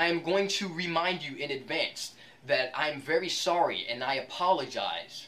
I am going to remind you in advance that I am very sorry and I apologize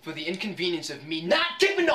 for the inconvenience of me not giving the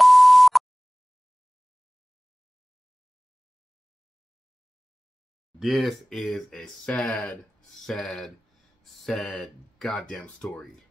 This is a sad, sad, sad goddamn story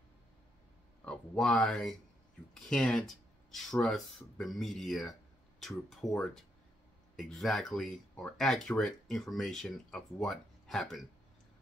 of why you can't trust the media to report exactly or accurate information of what happened.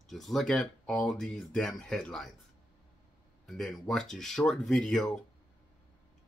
Just look at all these damn headlines and then watch this short video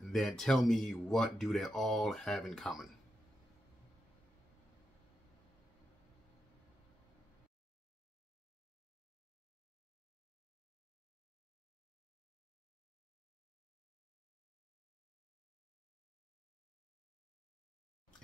and then tell me what do they all have in common.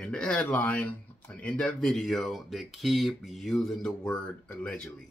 In the headline and in that video, they keep using the word allegedly.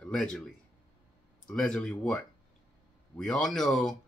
Allegedly. Allegedly what? We all know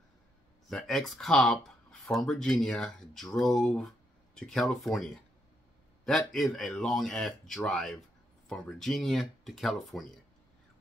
the ex-cop from Virginia drove to California. That is a long-ass drive from Virginia to California.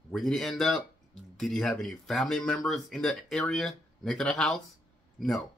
Where did he end up? Did he have any family members in the area next to the house? No.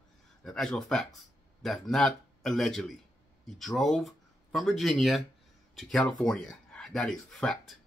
That's actual facts. That's not allegedly. He drove from Virginia to California. That is fact.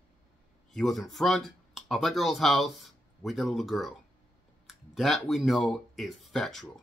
He was in front of that girl's house with the little girl. That we know is factual.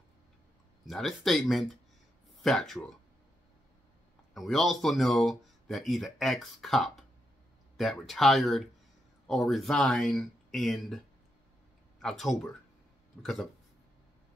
Not a statement, factual. And we also know that he's an ex-cop that retired or resigned in October because of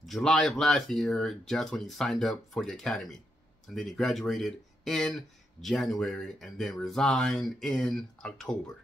July of last year, just when he signed up for the academy and then he graduated in January and then resigned in October.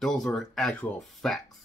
Those are actual facts.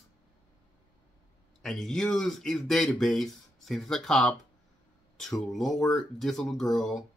And he used his database, since he's a cop, to lower this little girl,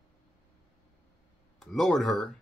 lowered her.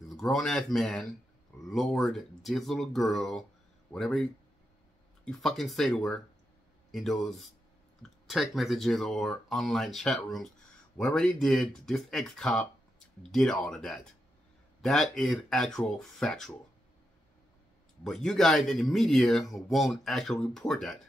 He's a grown ass man, lowered this little girl, whatever you, you fucking say to her in those text messages or online chat rooms Whatever he did, this ex-cop did all of that. That is actual factual. But you guys in the media won't actually report that.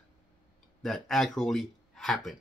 That actually happened.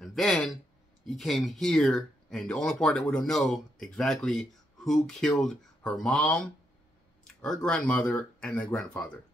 And then he came here, and the only part that we don't know exactly who killed her mom, her grandmother, and her grandfather.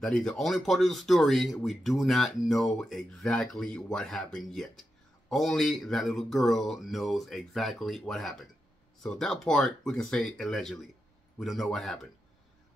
That is the only part of the story we do not know exactly what happened yet. Only that little girl knows exactly what happened. So that part we can say allegedly. We don't know what happened.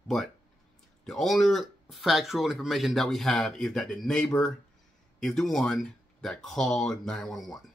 But the only factual information that we have is that the neighbor is the one that called 911.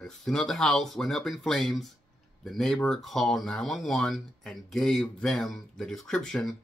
As soon as the house went up in flames, the neighbor called 911 and gave them the description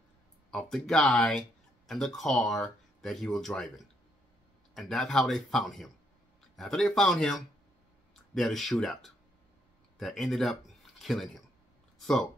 of the guy and the car that he was driving. And that's how they found him. After they found him, they had a shootout that ended up killing him. So,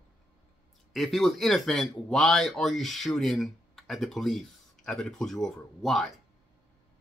if he was innocent, why are you shooting at the police after they pulled you over? Why?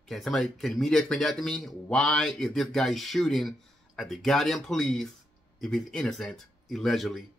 Can somebody, can media explain that to me? Why is this guy shooting at the goddamn police if he's innocent, allegedly?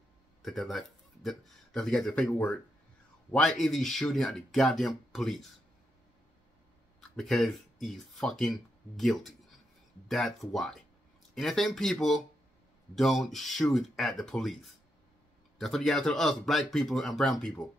That, that that's the favorite word. Why is he shooting at the goddamn police? Because he's fucking guilty. That's why. Innocent people don't shoot at the police. That's what you gotta tell us, black people and brown people.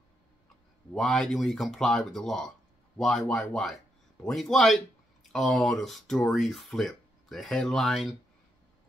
Why do we comply with the law? Why, why, why? But when he's white, all the stories flip. The headline,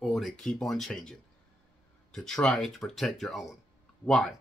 or they keep on changing to try to protect your own. Why?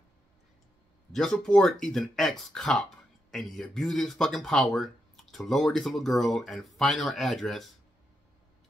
Just report he's an ex-cop and he abuses fucking power to lower this little girl and find her address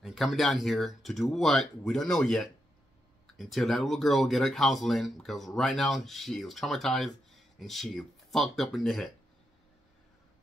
and coming down here to do what? We don't know yet until that little girl get her counseling because right now she is traumatized and she is fucked up in the head.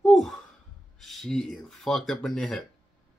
Whew. She is fucked up in the head.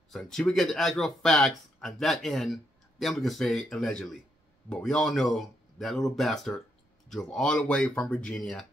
So until we get the actual facts on that end, then we can say allegedly. But we all know that little bastard drove all the way from Virginia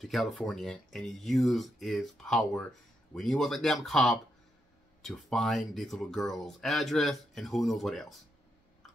to California and he used his power when he was a damn cop to find this little girl's address and who knows what else.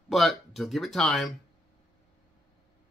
But just give it time.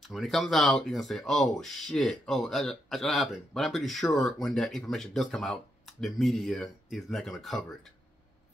So when it comes out, you're gonna say, "Oh shit! Oh, that, that's what happened." But I'm pretty sure when that information does come out, the media is not gonna cover it.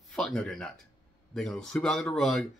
Fuck no, they're not. They're gonna sweep it under the rug,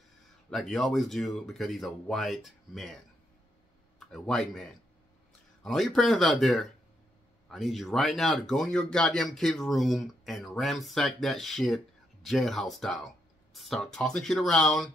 like you always do, because he's a white man. A white man. And all you parents out there, I need you right now to go in your goddamn kid's room and ransack that shit jailhouse style. Start tossing shit around,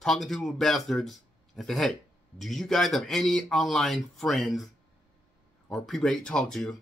talking to little bastards, and say, hey, do you guys have any online friends or people that you talk to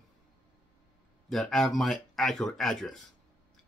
that have my actual address?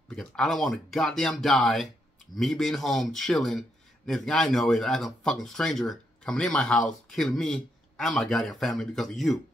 Because I don't want to goddamn die, me being home, chilling, this thing I know is as a fucking stranger coming in my house, killing me and my goddamn family because of you.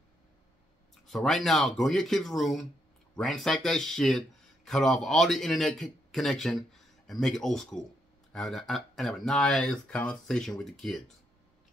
So right now, go in your kid's room, ransack that shit, cut off all the internet connection, and make it old school. And, and have a nice conversation with the kids.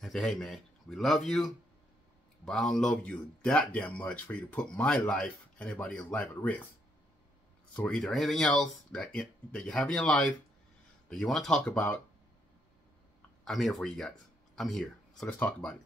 And say, hey man, we love you, but I don't love you that damn much for you to put my life and else's life at risk. So either anything else that that you have in your life that you want to talk about, I'm here for you guys. I'm here. So let's talk about it.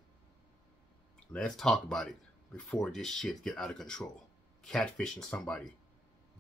Let's talk about it before this shit get out of control. Catfishing somebody.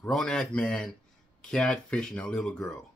Grown ass man catfishing a little girl.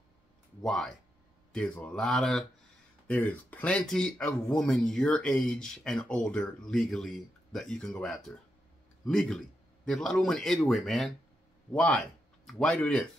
Why? There's a lot of there is plenty of women your age and older legally that you can go after. Legally. There's a lot of women everywhere, man. Why? Why do this?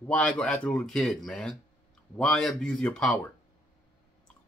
Why go after little kids, man? Why abuse your power?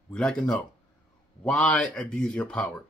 We like to know. Why abuse your power?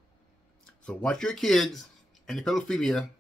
So watch your kids and the pedophilia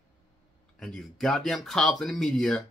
and these goddamn cops and the media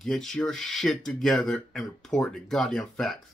get your shit together and report the goddamn facts.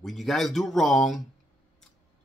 When you guys do wrong,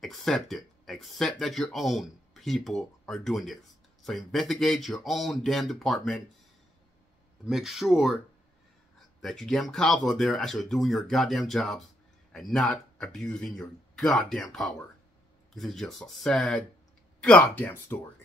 accept it. Accept that your own people are doing this. So investigate your own damn department make sure that you damn cops are there actually doing your goddamn jobs and not abusing your goddamn power. This is just a sad goddamn story.